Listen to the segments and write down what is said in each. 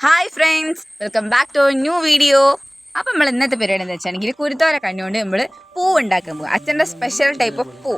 Hi friends welcome back to new video അപ്പം നമ്മൾ ഇന്നത്തെ പരിപാടി എന്താ വെച്ചാണെങ്കിൽ കുരുത്തോര കണ്ണുകൊണ്ട് നമ്മൾ പൂ ഉണ്ടാക്കാൻ പോകും അച്ഛന്റെ സ്പെഷ്യൽ ടൈപ്പ് ഓഫ് പൂ.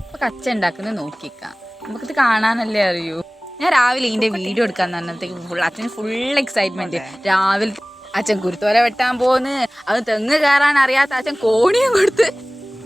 നമുക്ക് അച്ഛൻ ഉണ്ടാക്കുന്നത് നോക്കിക്കാം നമുക്കിത് കാണാനല്ലേ അറിയൂ. ഞാൻ രാവിലെ ഇതിന്റെ വീഡിയോ എടുക്കാൻ പറഞ്ഞപ്പോഴത്തേക്ക് ഫുൾ അച്ഛന് ഫുൾ എക്സൈറ്റ്മെന്റ് രാവിലെ അച്ഛൻ കുരുത്തോര വെട്ടാൻ പോകുന്നു അത് തെങ്ങ് കയറാൻ അറിയാത്ത അച്ഛൻ കോണിയും കൊടുത്ത്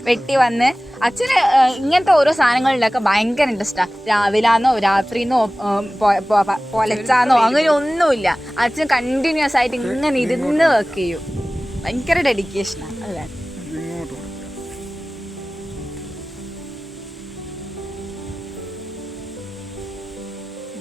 വെട്ടി വന്ന് അച്ഛന് ഇങ്ങനത്തെ ഓരോ സാധനങ്ങളിലൊക്കെ ഭയങ്കര ഇൻട്രസ്റ്റാ രാവിലെന്നോ രാത്രിന്നോ പൊലച്ചാന്നോ അങ്ങനെ ഒന്നുമില്ല. അച്ഛൻ കണ്ടിന്യൂസ് ആയിട്ട് ഇങ്ങനെ ഇരുന്ന് വർക്ക് ചെയ്യും. ഭയങ്കര ഡെഡിക്കേഷനാണ് അല്ലേ?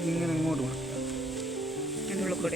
ഇങ്ങനെ ഇങ്ങോട്ട് കൊടുക്കുക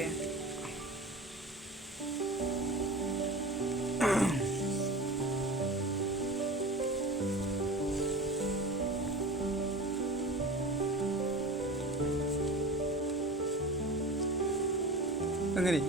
അങ്ങനെ.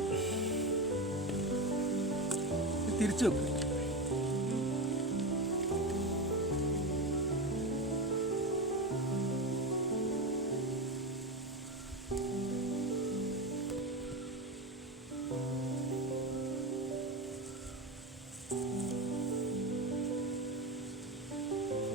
തിരിച്ചു വെക്കും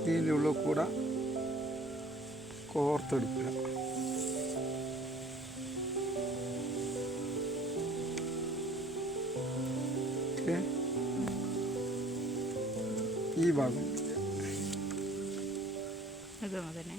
ഇതിന്റെ ഉള്ളിൽ കൂടെ കോർത്തെടുക്കുക. ഈ ഭാഗം. അതും ഇങ്ങനെ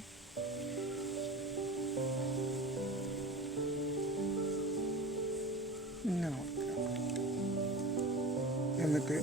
എന്നിട്ട്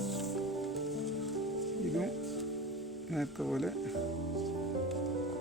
ഇതും നേരത്തെ പോലെ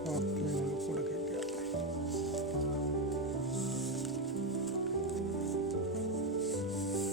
കോർത്തിനുള്ളിൽ കൂടെ കയറ്റുക.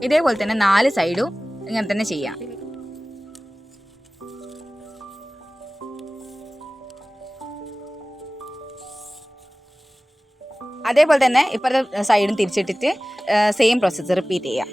ഇതേപോലെ തന്നെ നാല് സൈഡും ഇങ്ങനെ തന്നെ ചെയ്യാം. അതേപോലെ തന്നെ ഇപ്പോഴത്തെ സൈഡും തിരിച്ചിട്ടിട്ട് സെയിം പ്രോസസ്സ് റിപ്പീറ്റ് ചെയ്യാം.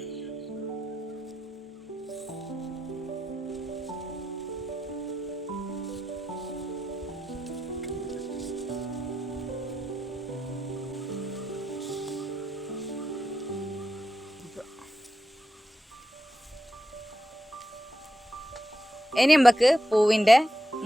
ഇനി നമുക്ക് പൂവിന്റെ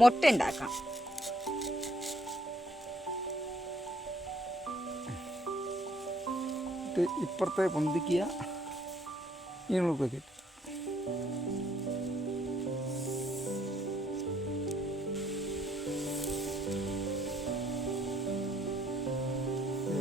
മുട്ട എന്നിട്ട് ഇപ്പുറത്തെ പൊന്തിക്കുക. ഇതിനുള്ളിൽ കിട്ടും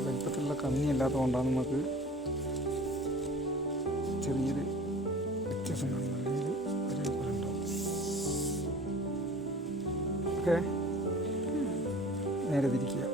വലിപ്പത്തിലുള്ള കമ്മി അല്ലാത്തതുകൊണ്ടാണ് നമുക്ക് ചെറിയൊരു വ്യത്യാസം കാണുന്നത്. ഓക്കെ നേരെ തിരിക്കുക.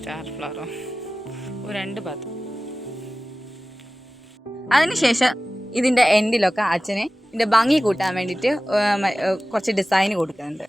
സ്റ്റാർ ഫ്ലവറോ രണ്ട് ഭാഗത്ത്. അതിനുശേഷം ഇതിന്റെ എൻഡിലൊക്കെ അച്ഛനെ ഇതിന്റെ ഭംഗി കൂട്ടാൻ വേണ്ടിയിട്ട് കുറച്ച് ഡിസൈൻ കൊടുക്കുന്നുണ്ട്.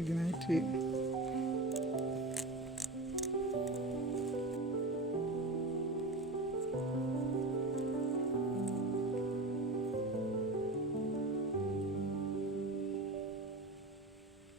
ഇതിനായിട്ട്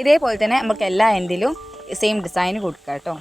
ഇതേപോലെ തന്നെ നമുക്ക് എല്ലാ എൻഡിലും സെയിം ഡിസൈൻ കൊടുക്കാം കേട്ടോ.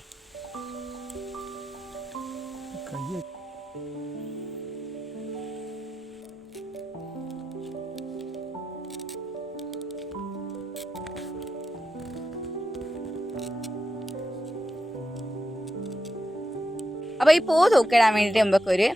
അപ്പോൾ ഈ പൂ തൂക്കിടാൻ വേണ്ടിയിട്ട് നമുക്കൊരു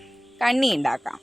കണ്ണി ഉണ്ടാക്കാം.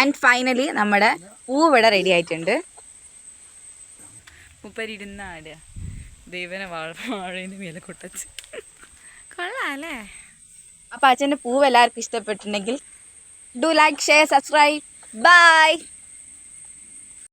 ആൻഡ് ഫൈനലി നമ്മുടെ പൂ ഇവിടെ റെഡി ആയിട്ടുണ്ട് ആടുക ദൈവനെ വാഴ വാഴേന്റെ മേലെ കൊട്ടച്ച്. കൊള്ളാല്ലേ? അപ്പം അച്ഛന്റെ പൂവ് എല്ലാവർക്കും ഇഷ്ടപ്പെട്ടിട്ടുണ്ടെങ്കിൽ do like share subscribe bye